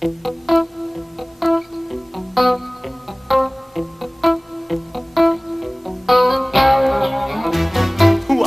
Why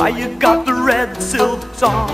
you got the red silks on?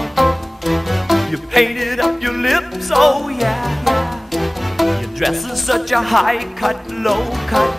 You painted up your lips, oh yeah. Your dress is such a high cut, low cut.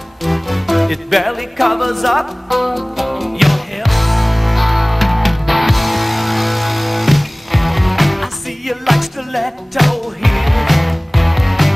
It barely covers up your hips. I see you like stiletto here,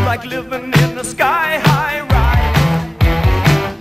like living in the sky high ride.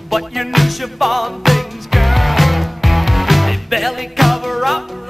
But your new chiffon things, girl, they barely cover up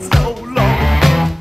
so low?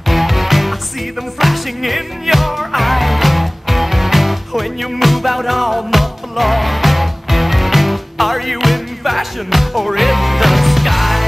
I see them flashing in your eyes when you move out on the floor. Are you in fashion or in the sky?